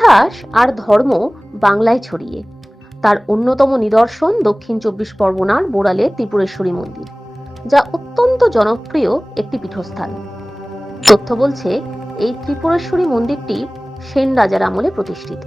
ইতিহাস আর ধর্ম বাংলায় ছড়িয়ে। তার অন্যতম নিদর্শন দক্ষিণ চব্বিশ পরগনার বোড়ালে ত্রিপুরেশ্বরী মন্দির, যা অত্যন্ত জনপ্রিয় একটি পীঠস্থান। তথ্য বলছে, এই ত্রিপুরেশ্বরী মন্দিরটি সেন রাজার আমলে প্রতিষ্ঠিত।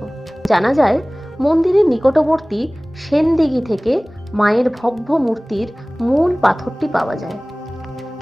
জানা যায়, মন্দিরের নিকটবর্তী সেনদিঘি থেকে মায়ের ভব্য মূর্তির মূল পাথরটি পাওয়া যায়।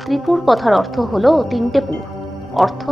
ত্রিপুর কথার অর্থ হলো তিনটে পুর, অর্থ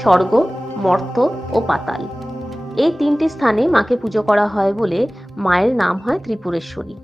স্বর্গ, মর্ত ও পাতাল। এই তিনটি স্থানে মাকে পুজো করা হয় বলে মায়ের নাম হয় ত্রিপুরেশ্বরী।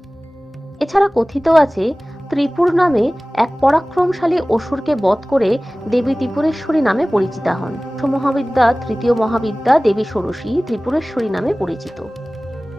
এছাড়া কথিত আছে, ত্রিপুর নামে এক পরাক্রমশালী অসুরকে বধ করে দেবী ত্রিপুরেশ্বরী নামে পরিচিতা হন। মহাবিদ্যা তৃতীয় মহাবিদ্যা দেবী ষোড়শী ত্রিপুরেশ্বরী নামে পরিচিত।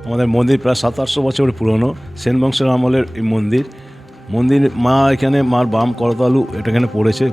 আমাদের মন্দির প্রায় সাত আটশো বছর পুরনো, সেন বংশের আমলের এই মন্দির। মন্দির মা এখানে মার বাম করতালু এটা এখানে পড়েছে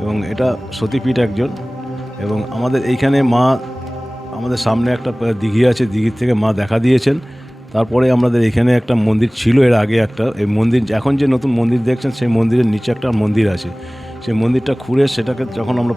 এবং এটা সতীপীঠ একজন। এবং আমাদের এইখানে মা আমাদের সামনে একটা দিঘি আছে, দিঘির থেকে মা দেখা দিয়েছেন। তারপরে আমাদের এখানে একটা মন্দির ছিল এর আগে একটা। এই মন্দির, এখন যে নতুন মন্দির দেখছেন, সেই মন্দিরের নিচে একটা মন্দির আছে। সেই মন্দিরটা খুঁড়ে সেটাকে যখন আমরা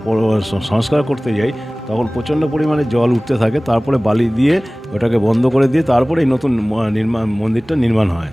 সংস্কার করতে যাই, তখন প্রচণ্ড পরিমাণে জল উঠতে থাকে। তারপরে বালি দিয়ে ওটাকে বন্ধ করে দিয়ে তারপরে এই নতুন নির্মাণ মন্দিরটা নির্মাণ হয়।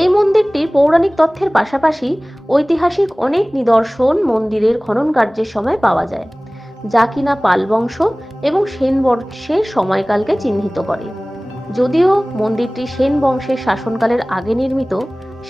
এই মন্দিরটির পৌরাণিক তথ্যের পাশাপাশি ঐতিহাসিক অনেক নিদর্শন মন্দিরের খনন কার্যের সময় পাওয়া যায়। যা কিনা পাল বংশ এবং সেন বংশের সময়কালকে চিহ্নিত করে। যদিও মন্দিরটি সেন বংশের শাসনকালের আগে নির্মিত,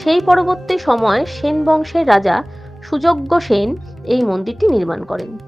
সেই পরবর্তী সময় সেন বংশের রাজা সুযোগ্য সেন এই মন্দিরটি নির্মাণ করেন।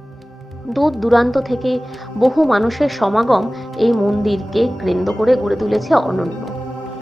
দূর দূরান্ত থেকে বহু মানুষের সমাগম এই মন্দিরকে কেন্দ্র করে গড়ে তুলেছে অনন্য।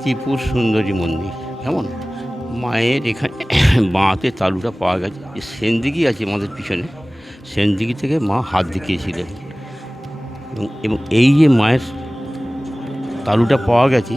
ত্রিপুর সুন্দরী মন্দির, কেমন? মায়ের এখানে বাঁতে তালুটা পাওয়া গেছে। এই সেনদিঘি আছে আমাদের পিছনে। সেনদিঘি থেকে মা হাত দেখিয়েছিলেন এবং এবং এই যে মায়ের তালুটা পাওয়া গেছে,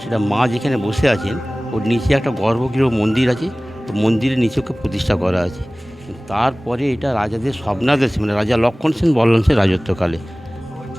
সেটা মা যেখানে বসে আছেন, ওর নিচে একটা গর্ভগৃহ মন্দির আছে, তো মন্দিরের নিচে ওকে প্রতিষ্ঠা করা আছে। তারপরে এটা রাজাদের স্বপ্নাদেশ মানে রাজা লক্ষণ সেন বল্লন সেন রাজত্বকালে।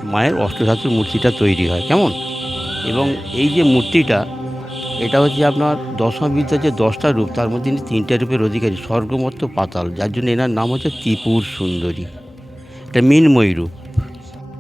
মায়ের অষ্টধাতুর মূর্তিটা তৈরি হয়, কেমন? এবং এই যে মূর্তিটা এটা হচ্ছে আপনার দশমবিদ্যার যে দশটা রূপ, তার মধ্যে তিনটে রূপের অধিকারী স্বর্গমত্ত পাতাল, যার জন্য এনার নাম হচ্ছে ত্রিপুর সুন্দরী। এটা মিনময়ী রূপ।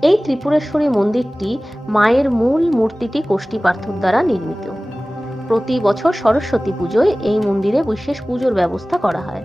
এই ত্রিপুরেশ্বরী মন্দিরটি মায়ের মূল মূর্তিটি কোষ্ঠী পাথর দ্বারা নির্মিত। প্রতি বছর সরস্বতী পুজোয় এই মন্দিরে বিশেষ পুজোর ব্যবস্থা করা হয়।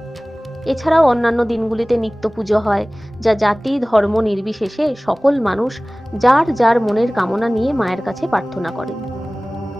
এছাড়াও অন্যান্য দিনগুলিতে নিত্য পুজো হয়, যা জাতি, ধর্ম নির্বিশেষে সকল মানুষ যার যার মনের কামনা নিয়ে মায়ের কাছে প্রার্থনা করেন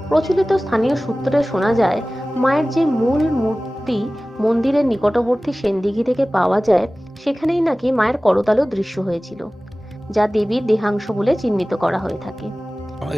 প্রচলিত স্থানীয় সূত্রে শোনা যায়, মায়ের যে মূল মূর্তি মন্দিরের নিকটবর্তী সেনদিঘি থেকে পাওয়া যায়, সেখানেই নাকি মায়ের করতালু দৃশ্য হয়েছিল, যা দেবীর দেহাংশ বলে চিহ্নিত করা হয়ে থাকে।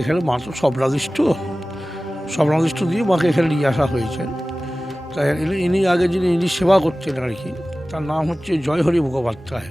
এখানে মা তো স্বপ্নাদিষ্ট। স্বপ্নাদিষ্ট দিয়ে মাকে এখানে নিয়ে আসা হয়েছে। তাই ইনি- আগে যিনি ইনি সেবা করতেন আর কি, তার নাম হচ্ছে জয়হরি মুখোপাধ্যায়।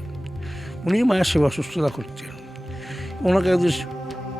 উনি মায়ের সেবা সুস্থতা করতেন। ওনাকে একদিন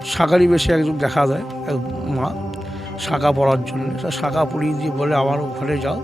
শাকারি বেশে একজন দেখা যায়, এক মা। শাঁখা পড়ার জন্য। শাঁখা পরিয়ে দিয়ে বলে, আমার ওখানে যাও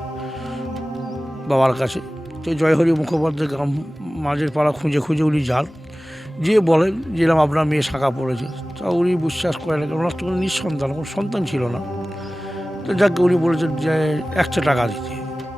বাবার কাছে। তো জয়হরি মুখোপাধ্যায় গ্রাম মাঝের পাড়া খুঁজে খুঁজে উনি যান। যে বলেন, যে এরকম আপনার মেয়ে শাঁখা পড়েছে। তা উনি বিশ্বাস করেন ওনার তো কোনো নিঃসন্তান, কোনো সন্তান ছিল না। তো যাকে, উনি বলেছেন যে একশো টাকা দিতে।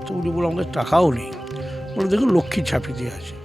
তো উনি বলে আমাকে টাকাও নেই। বলে, দেখুন, লক্ষ্মী ছাপিতে আছে।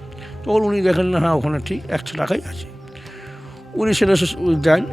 তখন উনি দেখেন, না হ্যাঁ ওখানে ঠিক একশো টাকাই আছে। উনি সেটা দেন।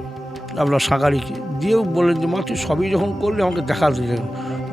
আপনার সাঁকারিকে দিয়েও বললেন যে, মা সবই যখন করলে, আমাকে দেখা দিলেন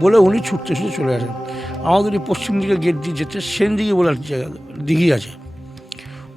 বলে উনি ছুটতে ছুটে চলে আসেন। আমাদের পশ্চিম দিকে গেট দিয়ে যেতে সেন দিকে বলে দিঘি আছে।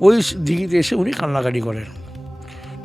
ওই দিঘিতে এসে উনি কান্নাকাটি করেন।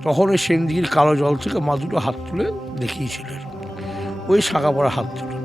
তখন ওই সেন দিঘির কালো জল থেকে মা দুটো হাত তুলে দেখিয়েছিলেন। ওই শাখা পড়া হাত তুলে।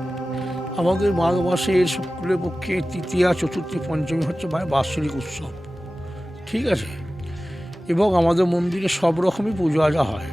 আমাদের মাঘ মাসে শুক্লের পক্ষে তৃতীয়া, চতুর্থী, পঞ্চমী হচ্ছে মায়ের বাৎসরিক উৎসব। ঠিক আছে? এবং আমাদের মন্দিরে সব রকমই পুজো আজা হয়।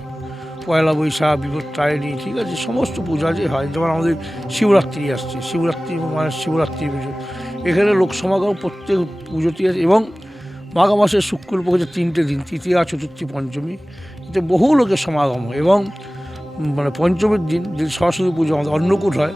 পয়লা বৈশাখ বিপত্তায়নী ঠিক আছে, সমস্ত পূজা যে হয়, যেমন আমাদের শিবরাত্রি আসছে, শিবরাত্রি মানে শিবরাত্রি পুজো। এখানে লোক সমাগম প্রত্যেক পুজোতে আছে এবং মাঘ মাসের শুক্ল পক্ষে তিনটে দিন, তৃতীয়া, চতুর্থী, পঞ্চমী, এতে বহু লোকের সমাগম হয় এবং মানে পঞ্চমীর দিন যে সরস্বতী পুজো আমাদের অন্নকূট হয়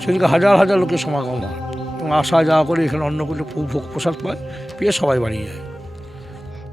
সেদিকে হাজার হাজার লোকের সমাগম হয়। এবং আসা যাওয়া করে এখানে অন্নকূটে ভোগ ভোগ প্রসাদ পায়, পেয়ে সবাই বাড়ি যায়।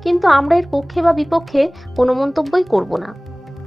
কিন্তু আমরা এর পক্ষে বা বিপক্ষে কোনো মন্তব্যই করব না।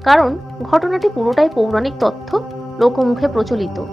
কারণ ঘটনাটি পুরোটাই পৌরাণিক তথ্য, লোকমুখে প্রচলিত।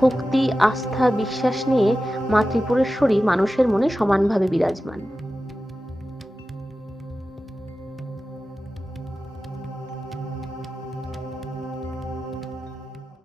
ভক্তি, আস্থা, বিশ্বাস নিয়ে মা ত্রিপুরেশ্বরী মানুষের মনে সমানভাবে বিরাজমান।